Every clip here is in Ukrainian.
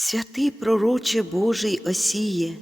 Святий пророче Божий Осіє,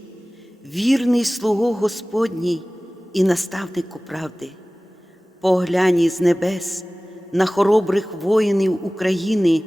вірний слуго Господній і наставнику правди, поглянь із небес на хоробрих воїнів України,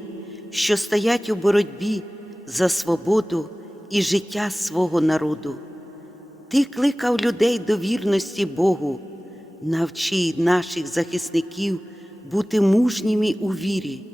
що стоять у боротьбі за свободу і життя свого народу. Ти кликав людей до вірності Богу, навчи наших захисників бути мужніми у вірі,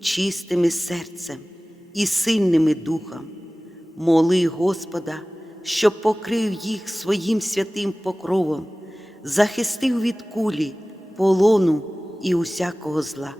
чистими серцем і сильними духом. Моли Господа, щоб покрив їх своїм святим покровом, захистив від кулі, полону і усякого зла.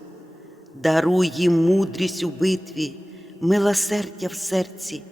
Даруй їм мудрість у битві, милосердя в серці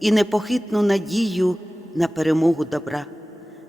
і непохитну надію на перемогу добра.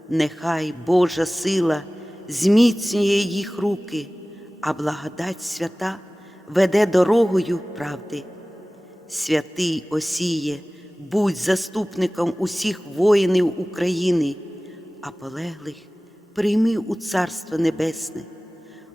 Нехай Божа сила зміцнює їх руки, а благодать свята веде дорогою правди. Святий Осіє, будь заступником усіх воїнів України, а полеглих прийми у Царство Небесне.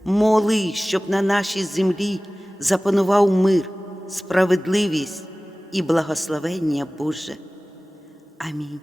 Моли, щоб на нашій землі запанував мир, справедливість і благословення Боже. Амінь.